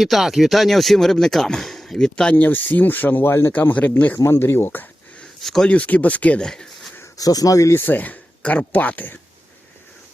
І так, вітання всім грибникам. Вітання всім шанувальникам грибних мандрівок. Сколівські Бескиди, Соснові ліси, Карпати,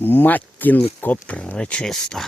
Матінко Пречиста.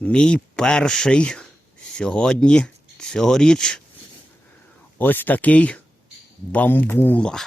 Мій перший сьогодні, цьогоріч, ось такий бамбула.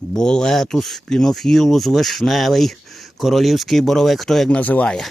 Болетус, пінофілус, вишневий, королівський боровик, хто як називає.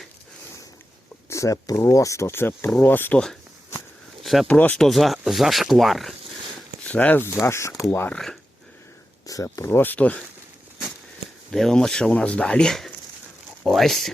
Це просто, це просто, це просто за, зашквар. Це зашквар. Це просто. Дивимося, що у нас далі. Ось.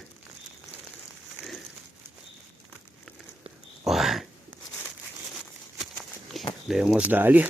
О. Дивимось далі.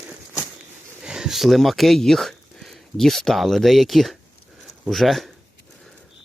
Слимаки їх дістали. Деякі вже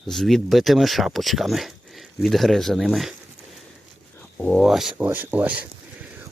з відбитими шапочками, відгризаними. Ось, ось, ось.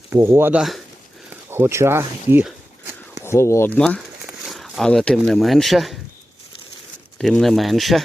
Погода, хоча і холодна, але тим не менше, тим не менше,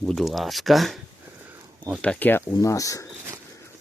будь ласка, отаке у нас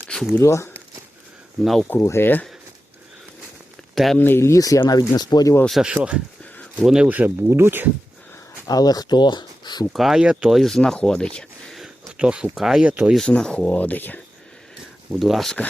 чудо навкруги. Темний ліс, я навіть не сподівався, що вони вже будуть. Але хто шукає, той знаходить. Хто шукає, той знаходить. Будь ласка,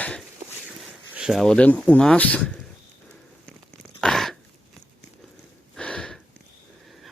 ще один у нас.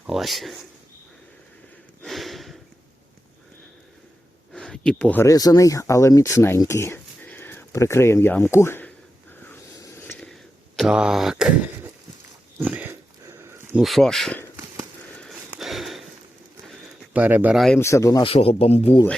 Ось. І погризаний, але міцненький. Прикриємо ямку. Так. Ну що ж, перебираємося до нашого бамбули,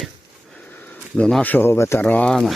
до нашого ветерана.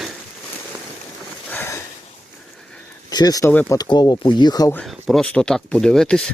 Чисто випадково поїхав, просто так подивитись.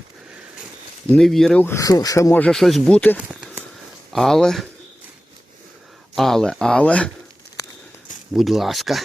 Не вірив, що ще може щось бути. Але, але, але, будь ласка,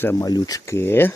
це малючки.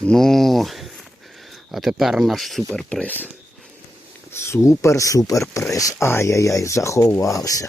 Ну, а тепер наш суперприз. Супер-супер приз. Ай-яй-яй, заховався.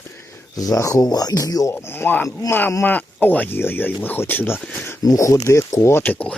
Заховав. Йо, мам, мама. Ой-ой-ой, виходь сюди. Ну ходи, котику.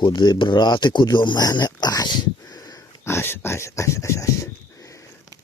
Ходи, братику, до мене. Ась. Ась, ась, ась, ась, ась.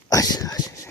Ась, ась, ась.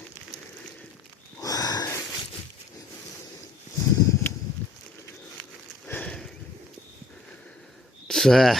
Це.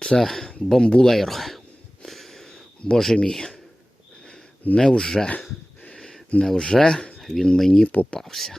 Це бомбулейро. Боже мій. Невже? Невже він мені попався?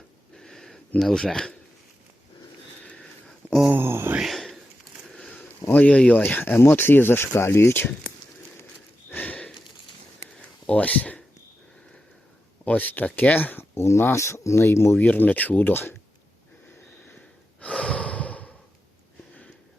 Невже? Ой-ой-ой, емоції зашкалюють. Ось. Ось таке у нас неймовірне чудо.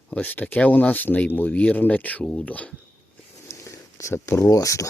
Ось таке у нас неймовірне чудо. Це просто.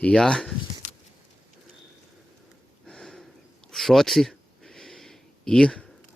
Я в шоці і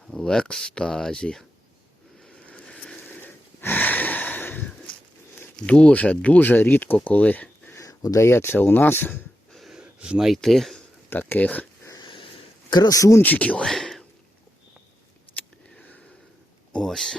в екстазі. Дуже, дуже рідко, коли вдається у нас знайти таких красунчиків. Ось.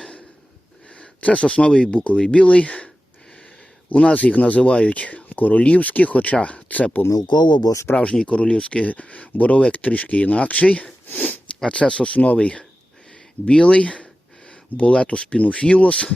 Це сосновий буковий білий. У нас їх називають королівські, хоча це помилково, бо справжній королівський боровик трішки інакший. А це сосновий білий, болетус пінофілос.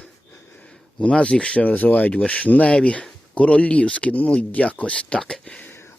У нас їх ще називають вишневі, королівські, ну якось так.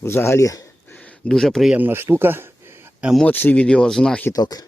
Взагалі дуже приємна штука. Емоцій від його знахідок.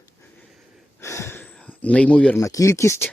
Неймовірна кількість.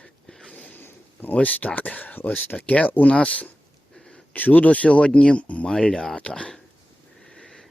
Ось так. Ось таке у нас чудо сьогодні малята.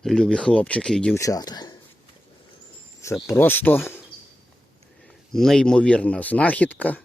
Любі хлопчики і дівчата. Це просто неймовірна знахідка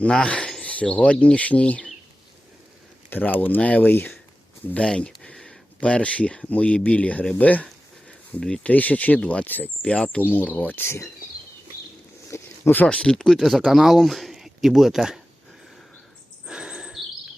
на сьогоднішній травневий день. Перші мої білі гриби у 2025 році. Ну що ж, слідкуйте за каналом і будете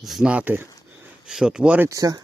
знати, що твориться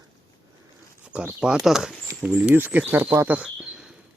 в Карпатах, в Львівських Карпатах,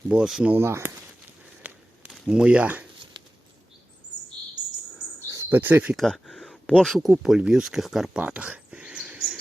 бо основна моя специфіка пошуку по львівських Карпатах.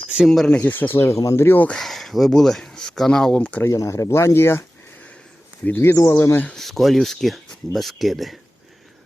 Всім мирних і щасливих мандрівок. Ви були з каналом Країна Гребландія. Відвідували ми Сколівські Бескиди.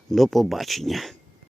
До побачення.